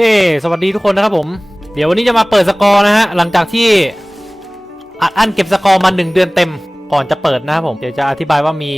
ค สวัสดีทุกคนนะครับผม เดี๋ยววันนี้จะมาเปิดสกอร์นะฮะ หลังจากที่อัดอั้นเก็บสกอร์มาหนึ่งเดือนเต็ม ก่อนจะเปิดนะครับผม เดี๋ยวจะอธิบายว่ามี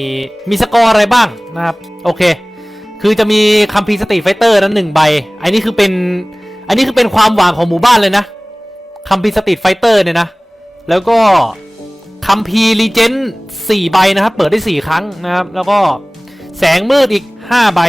มีสกอร์อะไรบ้างนะครับ โอเค คือจะมีคัมภีสตีไฟเตอร์นั้นหนึ่งใบ อันนี้คือเป็น อันนี้คือเป็นความหวังของหมู่บ้านเลยนะคัมภีสตีไฟเตอร์เนี่ยนะ แล้วก็คัมภีรีเจนสี่ใบนะครับ เปิดได้สี่ครั้งนะครับ แล้วก็แสงมืดอีกห้าใบ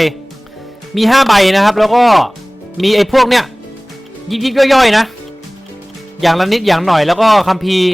มีห้าใบนะครับ แล้วก็ มีไอ้พวกเนี้ยยิบยิบย่อยๆนะ อย่างละนิดอย่างหน่อยแล้วก็คัมภีร์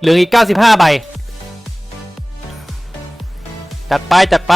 เหลืออีกเก้าสิบห้าใบ จัดไป จัดไป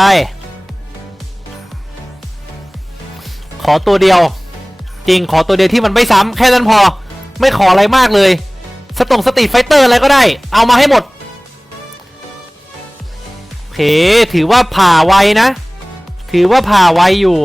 ขอตัวเดียว จริงขอตัวเดียวที่มันไม่ซ้ำแค่นั้นพอ ไม่ขออะไรมากเลย สตงสตรีทไฟเตอร์อะไรก็ได้ เอามาให้หมดโอเคถือว่าผ่าไวนะ ถือว่าผ่าไวอยู่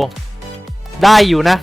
ได้อยู่นะ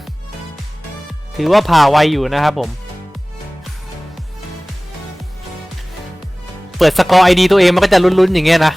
ถือว่าผ่าไวอยู่นะครับผม เปิดสกอร์ไอดีตัวเองมันก็จะลุ้นๆอย่างเงี้ยนะ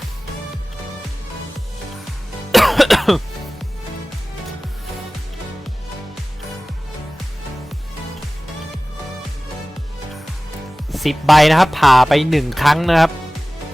สิบใบนะครับ ผ่าไปหนึ่งครั้งนะครับ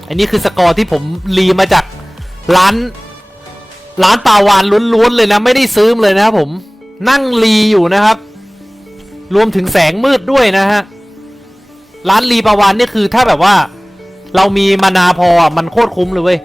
อันนี้คือสกอร์ที่ผมรีมาจากร้านร้านปาวานล้วนๆเลยนะ ไม่ได้ซื้อเลยนะครับผมนั่งรีอยู่นะครับ รวมถึงแสงมืดด้วยนะฮะ ร้านรีปาวานนี่คือถ้าแบบว่า เรามีมานาพอมันโคตรคุ้มเลยเว้ย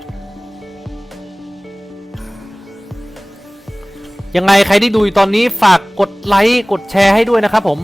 ยังไงใครที่ดูอยู่ตอนนี้ฝากกดไลค์กดแชร์ให้ด้วยนะครับผม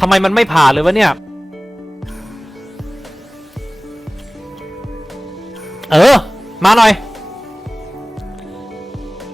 ทำไมมันไม่ผ่านเลยวะเนี่ย เออ มาหน่อย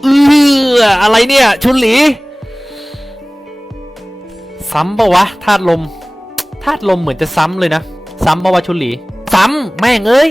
เอออะไรเนี่ย ชุนหลี ซ้ำปะวะธาตุลมธาตุลมเหมือนจะซ้ำเลยนะ ซ้ำปะวะชุลี ซ้ำแม่งเอ้ย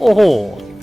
โอ้โห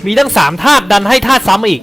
มีตั้งสามธาตุดันให้ธาตุซ้ำอีก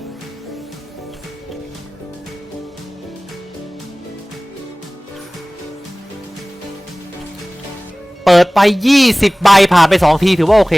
เปิดไป 20 ใบผ่านไป 2 ทีถือว่าโอเค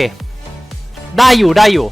ได้อยู่ได้อยู่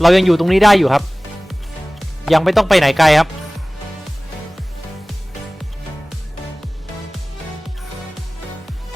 เรายังอยู่ตรงนี้ได้อยู่ครับ ยังไม่ต้องไปไหนไกลครับ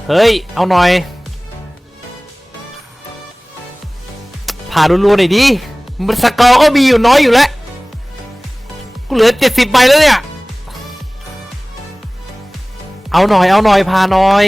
เฮ้ย เอาหน่อย ผ่ารัวๆหน่อยดิมันสกอร์ก็มีอยู่น้อยอยู่แล้ว กูเหลือ70ใบแล้วเนี่ย เอาหน่อยเอาหน่อยพาหน่อย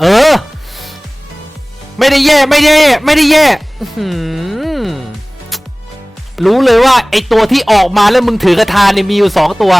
เออ ไม่ได้แย่ไม่ได้แย่ไม่ได้แย่รู้เลยว่าไอตัวที่ออกมาแล้วมึงถือกระทานเนี่ยมีอยู่สองตัว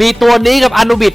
มีตัวนี้กับอนุบิด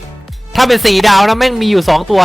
ถ้าเป็นสีดาวนะแม่งมีอยู่สองตัว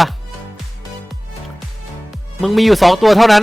มึงมีอยู่สองตัวเท่านั้น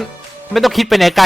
ไม่ต้องคิดไปไหนไกล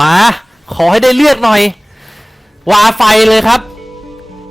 มา ขอให้ได้เลือดหน่อย วาไฟเลยครับ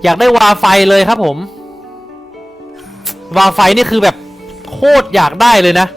อยากได้วาไฟเลยครับผม วาไฟนี่คือแบบโคตรอยากได้เลยนะ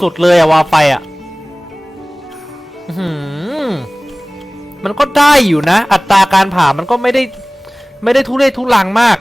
สุดๆเลยอะวาไฟอะหือ มันก็ได้อยู่นะ อัตราการผ่ามันก็ไม่ได้ไม่ได้ทุเรศทุลังมาก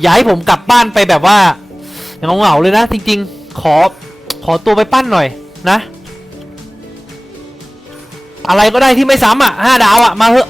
อย่าให้ผมกลับบ้านไปแบบว่าเหงาๆเลยนะ จริง ๆ ขอขอตัวไปปั้นหน่อยนะ อะไรก็ได้ที่ไม่ซ้ำอะห้าดาวอะ มาเถอะ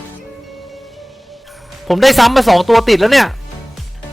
ผมได้ซ้ำมาสองตัวติดแล้วเนี่ย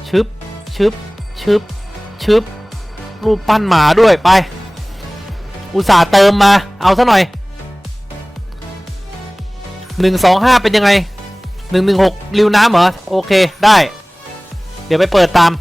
ชึบ ชึบ ชึบ ชึบ รูปปั้นหมาด้วยไป อุตส่าห์เติมมา เอาซะหน่อยหนึ่งสองห้าเป็นยังไงหนึ่งหนึ่งหกริวน้ำเหรอ โอเคได้ เดี๋ยวไปเปิดตาม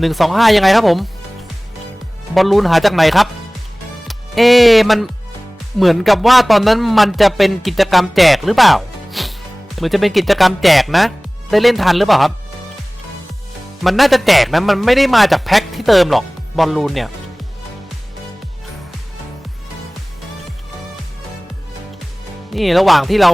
หนึ่งสองห้ายังไงครับผม บอลลูนหาจากไหนครับ เอ๊มันเหมือนกับว่าตอนนั้นมันจะเป็นกิจกรรมแจกหรือเปล่า เหมือนจะเป็นกิจกรรมแจกนะ ได้เล่นทันหรือเปล่าครับ มันน่าจะแจกนะ มันไม่ได้มาจากแพ็คที่เติมหรอกบอลลูนเนี่ย นี่ระหว่างที่เรา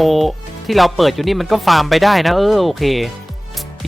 ที่เราเปิดอยู่นี่มันก็ฟาร์มไปได้นะ เออโอเค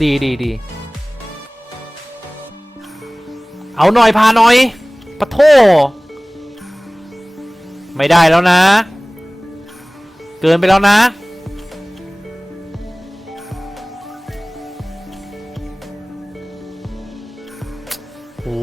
ดีดีดีเอาหน่อยพาหน่อยปะโทไม่ได้แล้วนะ เกินไปแล้วนะโอ้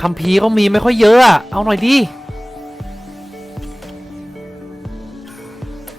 คัมภีก็มีไม่ค่อยเยอะอะเอาหน่อยดิ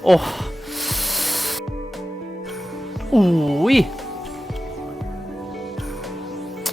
อ้โอ้ย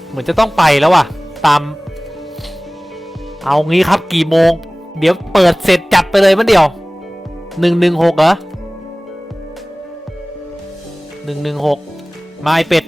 เหมือนจะต้องไปแล้วว่ะ ตาม เอางี้ครับกี่โมง เดี๋ยวเปิดเสร็จจัดไปเลยมันเดียวหนึ่งหนึ่งหกเหรอหนึ่งหนึ่งหกมาไอเป็ด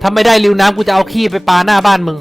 ถ้าไม่ได้ริวน้ำกูจะเอาขี้ไปปาหน้าบ้านมึง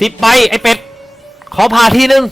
สิบใบไอเป็ด ขอพาทีนึง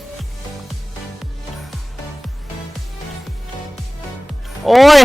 โอ้ย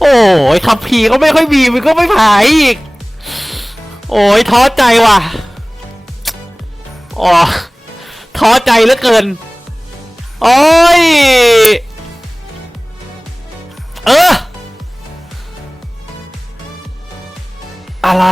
โอ้ยขับผีก็ไม่ค่อยมีมันก็ไม่ผายอีก โอ้ยท้อใจว่ะอ๋อท้อใจเหลือเกิน โอ้ย เออ อะไร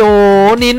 โอ้ นิน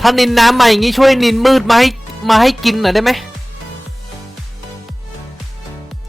ถ้านินน้ำมาอย่างงี้ช่วยนินมืดมาให้มาให้กินหน่อยได้ไหม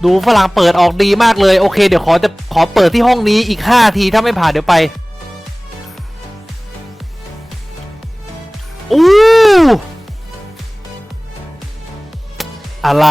ดูฝรั่งเปิดออกดีมากเลยโอเค เดี๋ยวขอจะขอเปิดที่ห้องนี้อีกห้าทีถ้าไม่ผ่านเดี๋ยวไปอู้อะไร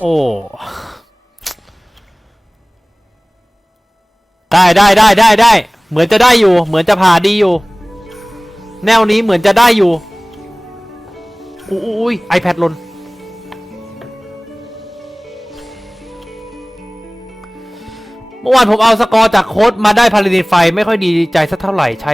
โอ้ได้ได้ได้ได้ได้เหมือนจะได้อยู่ เหมือนจะผ่าดีอยู่ แนวนี้เหมือนจะได้อยู่อยอุ้ยไอแพดลน เมื่อวานผมเอาสกอร์จากโค้ดมาได้พาราดินไฟไม่ค่อยดีใจสักเท่าไหร่ใช้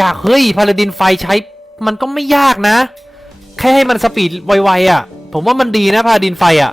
ยากเฮ้ยพาราดินไฟใช้ มันก็ไม่ยากนะ แค่ให้มันสปีดไวๆอะ ผมว่ามันดีนะพาราดินไฟอะ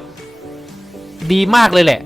ดีมากเลยแหละ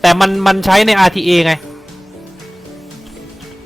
แต่มันมันใช้ใน RTA ไง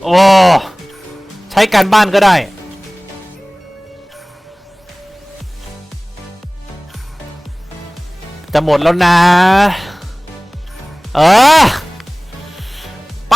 โอ้ใช้การบ้านก็ได้ จะหมดแล้วนะ เออ ไป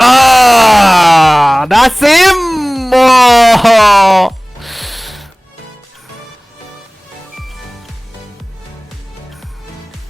เออดาซิมโอ้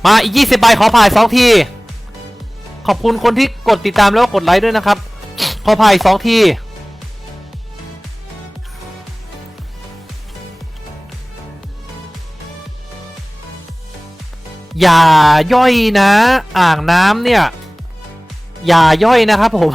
มาอีก 20ใบขอผ่ายสองที ขอบคุณคนที่กดติดตามแล้วก็กดไลค์ด้วยนะครับ ขอผ่ายสองที อย่าย่อยนะ อ่างน้ำเนี่ย อย่าย่อยนะครับผม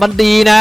มันดีนะ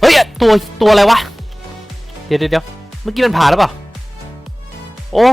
เฮ้ย ตัวตัวอะไรวะ เดี๋ยวเดี๋ยวเมื่อกี้มันผ่านแล้วเปล่า โอ้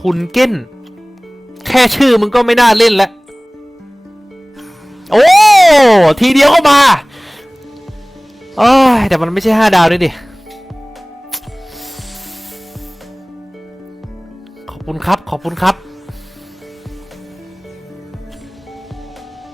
คุณเก้น แค่ชื่อมึงก็ไม่น่าเล่นแล้วโอ้ ทีเดียวก็มาโอ้ยแต่มันไม่ใช่ห้าดาวด้วยดิ อบคุณครับ ขอบคุณครับ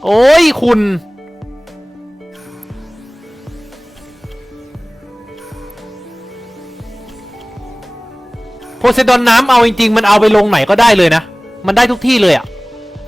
โอ้ยคุณ โพไซดอนน้ำเอาจริง ๆ มันเอาไปลงไหนก็ได้เลยนะ มันได้ทุกที่เลยอะ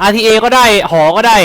RTA ก็ได้ หอก็ได้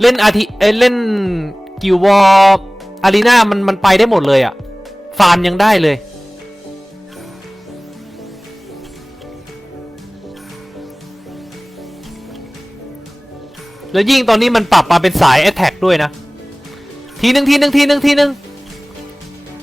เล่น RT เอเล่นกิววอลอารีนามันมันไปได้หมดเลยอะฟาร์มยังได้เลย แล้วยิ่งตอนนี้มันปรับมาเป็นสาย a t t a c k ด้วยนะ ทีหนึ่งทีหนึ่งทีหนึ่งทีหนึ่ง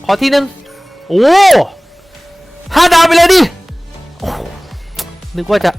ขอทีหนึ่งโอ้ห้าดาวไปเลยดินึกว่าจะ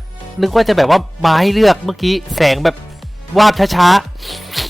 นึกว่าจะแบบว่ามาให้เลือกเมื่อกี้แสงแบบวาบช้า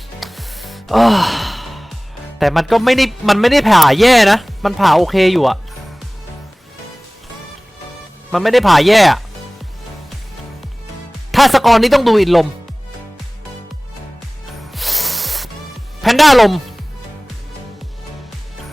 ๆอ้อแต่มันก็ไม่ได้มันไม่ได้ผ่าแย่นะ มันผ่าโอเคอยู่อะมันไม่ได้ผ่าแย่ ถ้าสกอร์นี้ต้องดูอิดลม พนด้าลม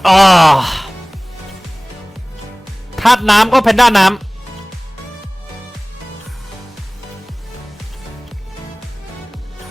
อ่าธาตุน้ำก็แพนด้าน้ำ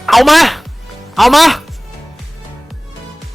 เอามา เอามา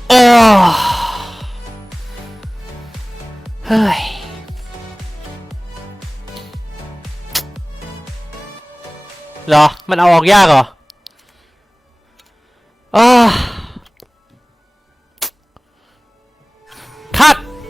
โอ้เฮ้ย เหรอ มันเอาออกยากเหรออ่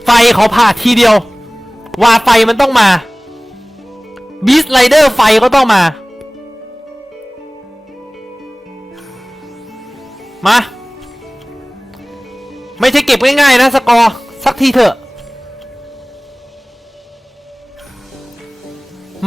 ไฟเขาผ่าทีเดียว วาไฟมันต้องมาบีสไลเดอร์ไฟก็ต้องมา มา ไม่ใช่เก็บง่ายๆนะสกอร์ สักทีเถอะ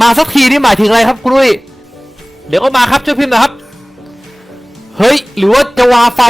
มาสักทีนี่หมายถึงอะไรครับคุณลุยเดี๋ยวก็มาครับช่วยพิมพ์นะครับ เฮ้ย หรือว่าจะวาไฟ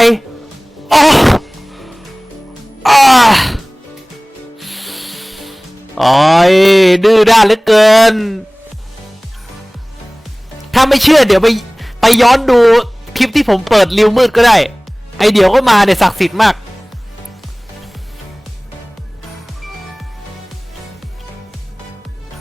อ๋ออ่า โอ้ยดื้อด้านเหลือเกิน ถ้าไม่เชื่อเดี๋ยวไปไปย้อนดูคลิปที่ผมเปิดริวมืดก็ได้ ไอเดี๋ยวก็มาเนี่ยศักดิ์สิทธิ์มาก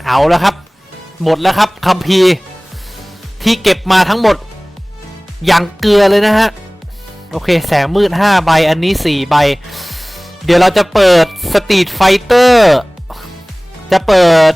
เอาแล้วครับ หมดแล้วครับคัมภีที่เก็บมาทั้งหมด อย่างเกลือเลยนะฮะ โอเค แสงมืด 5 ใบ อันนี้ 4 ใบ เดี๋ยวเราจะเปิดสตรีทไฟเตอร์ จะเปิด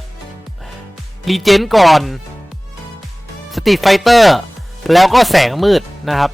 รีเจนก่อนสตรีทไฟเตอร์แล้วก็แสงมืดนะครับ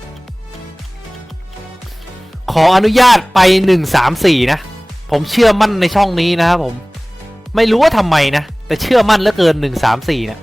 ขออนุญาตไป 1 3 4 นะ ผมเชื่อมั่นในช่องนี้นะครับผม ไม่รู้ว่าทำไมนะ แต่เชื่อมั่นเหลือเกิน 1 3 4นะ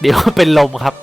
เดี๋ยวเป็นลมครับ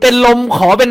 เป็นลมขอเป็น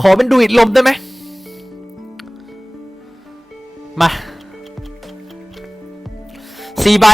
ขอเป็นดูอิดลมได้ไหม มาสี่ใบ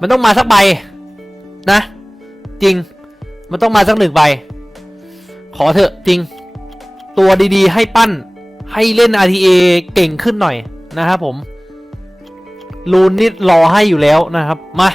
มันต้องมาสักใบ นะ จริง มันต้องมาสักหนึ่งใบ ขอเถอะจริง ตัวดีๆ ให้ปั้น ให้เล่น RTA เก่งขึ้นหน่อยนะครับผมลูนนี่รอให้อยู่แล้วนะครับ มา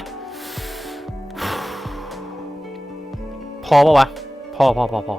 พอปะวะ พอพอพอพอ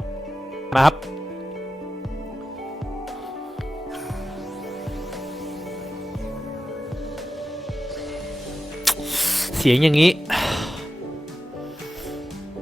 มาครับ สียงอย่างนี้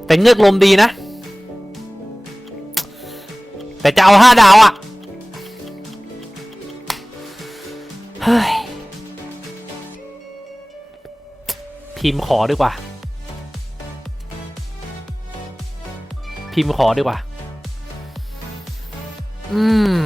แต่เงือกลมดีนะ แต่จะเอาห้าดาวอะ่ะ เฮ้ย พิมพ์ขอดีกว่า พิมพ์ขอดีกว่า อืม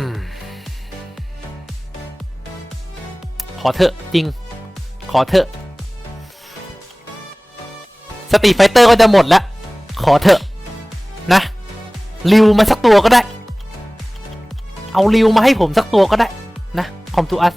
ขอเถอะจริง ขอเถอะ สตีไฟเตอร์ก็จะหมดแล้ว ขอเถอะ นะริวมาสักตัวก็ได้ เอาริวมาให้ผมสักตัวก็ได้ นะคอมทูอัส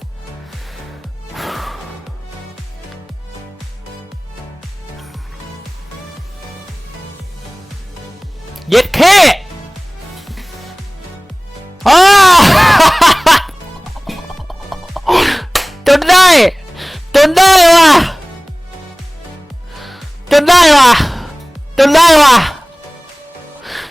เย็ดเค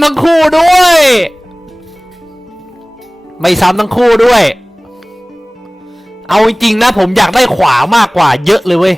ำทั้งคู่ด้วย ไม่ซ้ำทั้งคู่ด้วย เอาจริงนะผมอยากได้ขวามากกว่า เยอะเลยเว้ย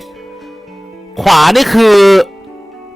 ขวานี่คือ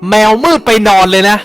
แมวมืดไปนอนเลยนะ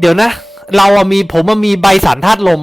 เดี๋ยวนะ เราอะมีผมอะมีใบสันธาตุลม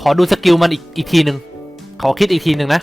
ขอดูสกิลมันอีกอีกทีหนึ่ง ขอคิดอีกทีหนึ่งนะ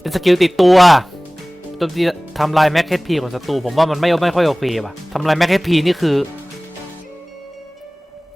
เป็นสกิลติดตัว จมตีทำลายแม็กเฮดพีของศัตรูผมว่ามันไม่ไม่ค่อยโอเคป่ะทำลายแม็กเฮดพีนี่คือ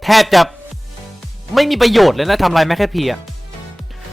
แทบจะไม่มีประโยชน์เลยนะทำลายแม็กเฮดพีอะ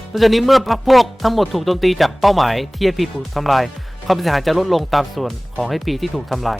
นอกจากนี้เมื่อพรรคพวกทั้งหมดถูกโจมตีจากเป้าหมายที่เฮดพีถูกทำลายความเสียหายจะลดลงตามส่วนของเฮดพีที่ถูกทำลาย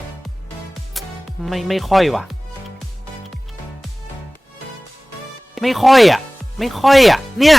ไม่ไม่ค่อยว่ะ ไม่ค่อยอะ ไม่ค่อยอะ เนี่ย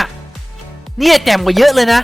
เนี่ยแจ่มกว่าเยอะเลยนะ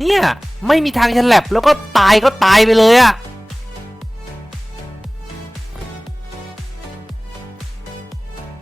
เนี่ย ไม่มีทางฉลับแล้วก็ตายก็ตายไปเลยอะ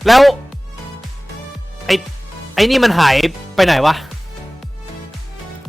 แล้วไอ้ไอ้นี่มันหายไปไหนวะ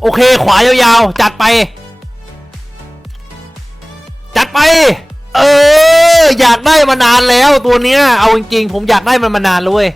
โอเคขวายาวๆ จัดไป จัดไป เออ อยากได้มานานแล้วตัวเนี้ย เอาจริงๆ ผมอยากได้มันมานานเลย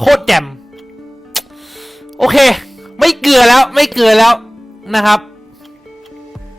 โคตรแจ่ม เกลือแล้วไม่เกลือแล้วนะครับ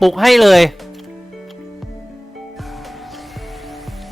ปลุกให้เลย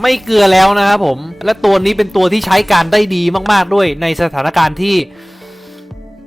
ไม่เกลือแล้วนะครับผม และตัวนี้เป็นตัวที่ใช้การได้ดีมากๆด้วยในสถานการณ์ที่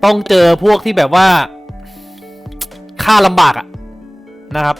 ต้องเจอพวกที่แบบว่าฆ่าลำบากอะนะครับ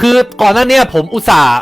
คือก่อนหน้านี้ผมอุตส่าห์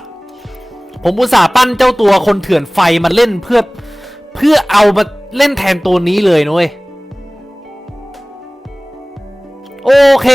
ผมอุตส่าห์ปั้นเจ้าตัวคนเถื่อนไฟมาเล่นเพื่อเพื่อเอามาเล่นแทนตัวนี้เลยนุ้ย โอเค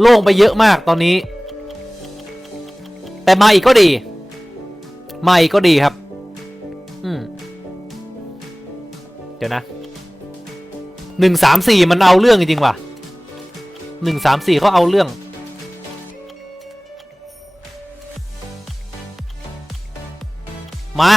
โล่งไปเยอะมากตอนนี้ แต่มาอีกก็ดี มาอีกก็ดีครับ อืม เดี๋ยวนะหนึ่งสามสี่มันเอาเรื่องจริงๆว่ะหนึ่งสามสี่เขาเอาเรื่อง มา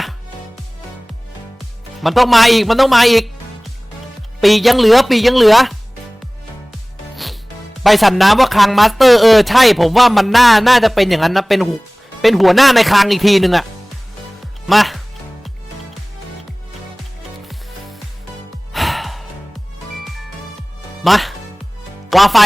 มันต้องมาอีก มันต้องมาอีก ปีกยังเหลือ ปีกยังเหลือ ไปสันน้ำว่าคลังมาสเตอร์เออใช่ผมว่ามันน่าน่าจะเป็นอย่างนั้นนะเป็นหเป็นหัวหน้าในคลังอีกทีหนึ่งอะมามา วาไฟ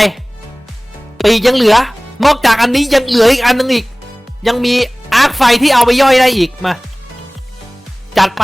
ปีกยังเหลือ นอกจากอันนี้ยังเหลืออีกอันนึงอีก ยังมีอาร์คไฟที่เอาไปย่อยได้อีกมา จัดไป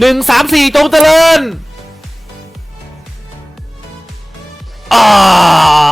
หนึ่งสามสี่จงเจริญ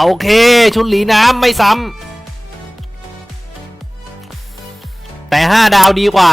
โอเค ชุดหลีน้ำไม่ซ้ำแต่ห้าดาวดีกว่า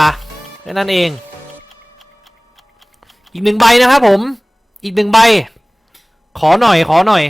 แค่นั้นเอง อีกหนึ่งใบนะครับผม อีกหนึ่งใบ ขอหน่อยขอหน่อย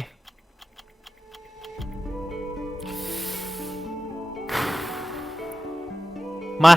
มา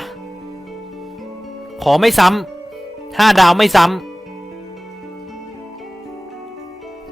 ขอไม่ซ้ำห้าดาวไม่ซ้ำ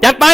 จัดไป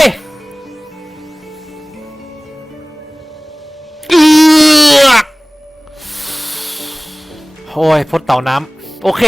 โอ้ยพดเต่าน้ำโอเค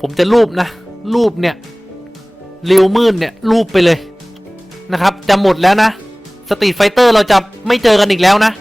ผมจะรูปนะ รูปเนี่ยริวมืดเนี่ย รูปไปเลยนะครับ จะหมดแล้วนะสตรีทไฟเตอร์เราจะไม่เจอกันอีกแล้วนะ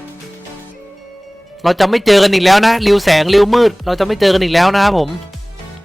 เราจะไม่เจอกันอีกแล้วนะริวแสงริวมืด เราจะไม่เจอกันอีกแล้วนะครับผม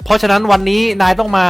เพราะฉะนั้นวันนี้นายต้องมา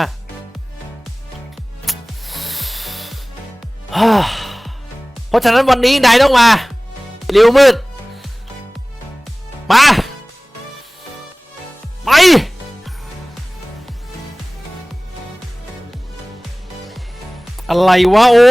เพราะฉะนั้นวันนี้นายต้องมาริวมืด อะไรวะ โอ้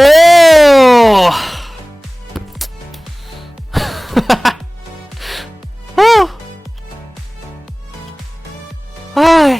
เฮ้ย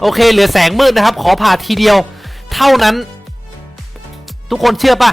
โอเค เหลือแสงมืดนะครับ ขอผ่าทีเดียว เท่านั้น ทุกคนเชื่อปะ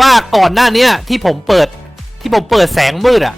ว่าก่อนหน้านี้ที่ผมเปิดที่ผมเปิดแสงมืดอะ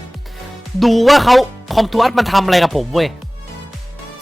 ดูว่าเขาคอมทูอัสมันทำอะไรกับผมเว้ย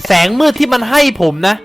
แสงมืดที่มันให้ผมนะ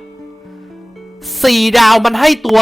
สี่ดาวมันให้ตัว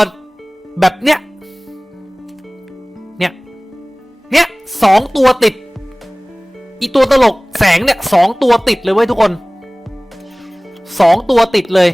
แบบเนี้ย เนี่ย เนี่ยสองตัวติด อีตัวตลกแสงเนี่ยสองตัวติดเลยเว้ยทุกคนสองตัวติดเลย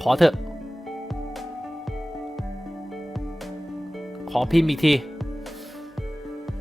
ขอเถอะ ขอพิมพ์อีกที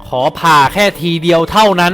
ขอผ่าแค่ทีเดียวเท่านั้น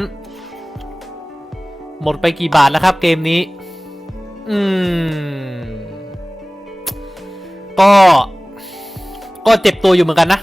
หมดไปกี่บาทแล้วครับเกมนี้ อืม ก็ ก็เจ็บตัวอยู่เหมือนกันนะ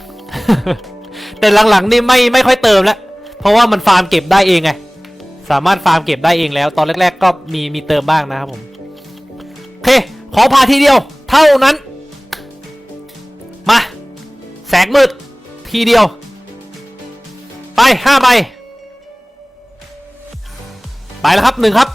แต่หลังๆนี่ไม่ไม่ค่อยเติมแล้ว เพราะว่ามันฟาร์มเก็บได้เองไง สามารถฟาร์มเก็บได้เองแล้ว ตอนแรก ๆ ก็มีมีเติมบ้างนะครับผม โอเค ขอพาทีเดียว เท่านั้น มา แสงมืด ทีเดียว ไปห้าใบ ไปแล้วครับหนึ่งครับ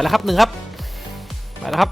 แล้วครับหนึ่งครับ ไปแล้วครับ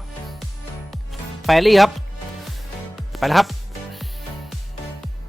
แฟรี่ครับ ไปแล้วครับ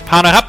พาหน่อยครับ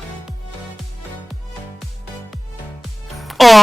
อ๋อ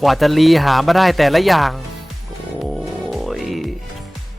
กว่าจะรีหามาได้แต่ละอย่าง โอ้ย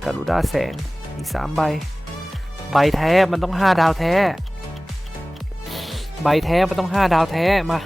กรุด้าแสงอีกสามใบ ใบแท้มันต้องห้าดาวแท้ ใบแท้มันต้องห้าดาวแท้มา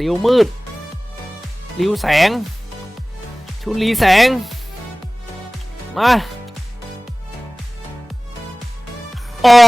ริวมืด ริวแสง ชุลีแสง มาอ๋อ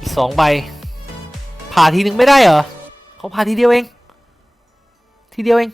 อีกสองใบ ผ่าทีนึงไม่ได้เหรอ เขาผ่าทีเดียวเอง ทีเดียวเอง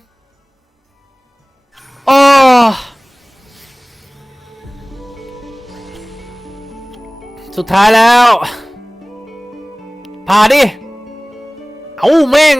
อ๋อสุดท้ายแล้ว ผ่าดิ เอาแม่ง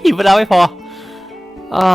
หิวดาวไม่พออ่า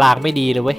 ลางไม่ดีเลยเว้ย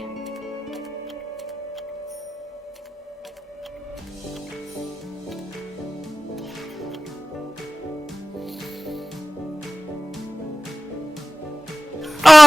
อ่า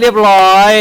เรียบร้อย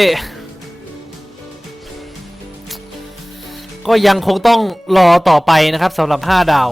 ก็ยังคงต้องรอต่อไปนะครับสำหรับ 5 ดาว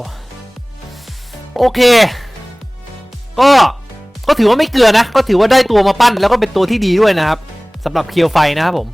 โอเค ก็ก็ถือว่าไม่เกลือนะ ก็ถือว่าได้ตัวมาปั้นแล้วก็เป็นตัวที่ดีด้วยนะครับสำหรับเคียวไฟนะครับผม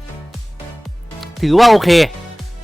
ถือว่าโอเค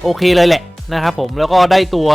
โอเคเลยแหละนะครับผมแล้วก็ได้ตัว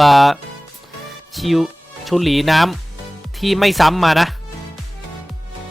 ชิวชุนหลีน้ำที่ไม่ซ้ำมานะ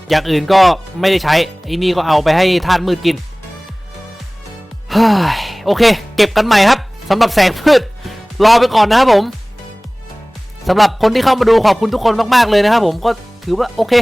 อย่างอื่นก็ไม่ได้ใช้ไอ้นี่ก็เอาไปให้ธาตุมืดกินโอเค เก็บกันใหม่ครับสำหรับแสงพืช รอไปก่อนนะครับผม สำหรับคนที่เข้ามาดูขอบคุณทุกคนมากๆเลยนะครับผมก็ถือว่าโอเค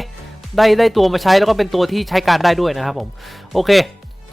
ได้ได้ตัวมาใช้แล้วก็เป็นตัวที่ใช้การได้ด้วยนะครับผมโอเค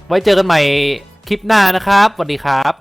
ไว้เจอกันใหม่คลิปหน้านะครับสวัสดีครับ